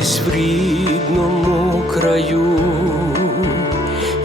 Десь в рідному краю.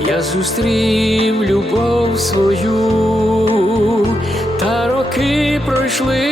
Я зустрів любов свою, та роки пройшли,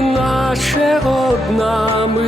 наче одна мить,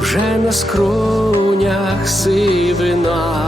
вже на скронях сивина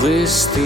блистить,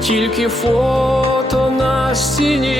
тільки фото на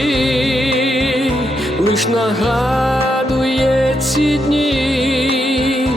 лиш нагадує ці дні,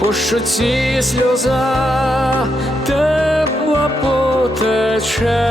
по щоці сльоза тепла потече,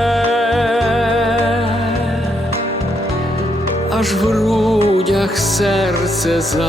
аж в грудях серце запече.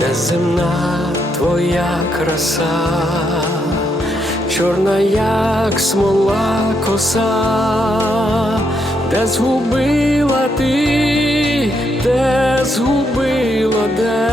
Неземна твоя краса, чорна, як смола коса, де згубила ти, де згубила де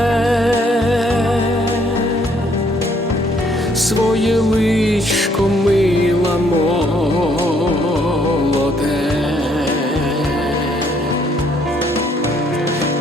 своє личко мила молоде.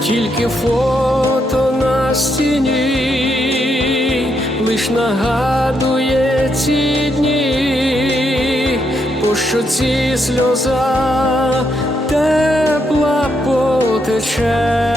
Тільки фото на стіні лиш нагадує ці дні, пощо ці сльоза тепла потече,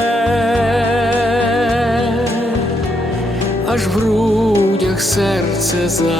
аж в грудях серце запече.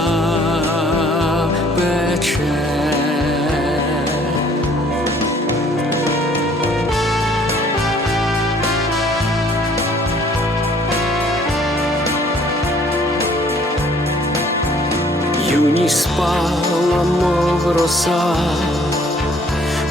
Спала, мов роса,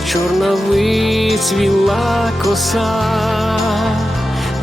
чорна вицвіла коса,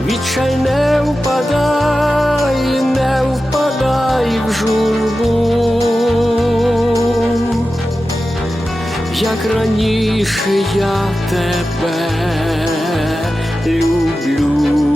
відчай не впадай, не впадай в журбу, як раніше я тебе люблю.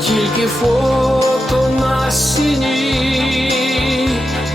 Тільки фото на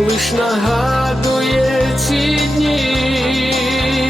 лиш нагадує ці дні,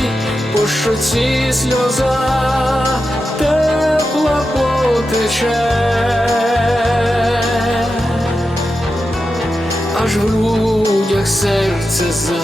по щоці сльоза тепла потече, аж в грудях серце запече.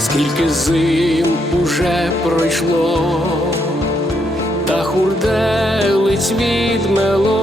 Скільки зим уже пройшло, та хурделиць відмело,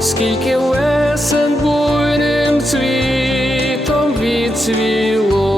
скільки весен буйним цвітом відцвіло,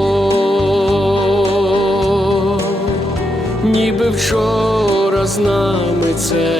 ніби вчора з нами це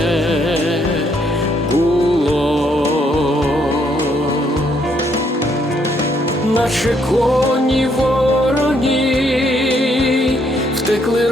було. Наче коні вороні, втекли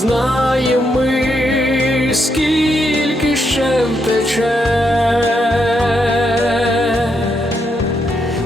знаємо ми, скільки ще втече,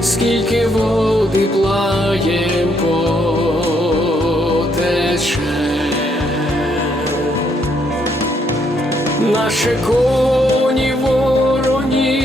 скільки води плаєм потече. Наші коні вороні,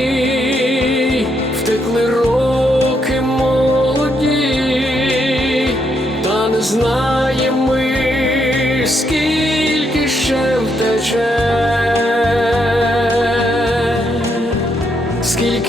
втекли роки молоді, та не знаємо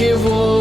тільки воля.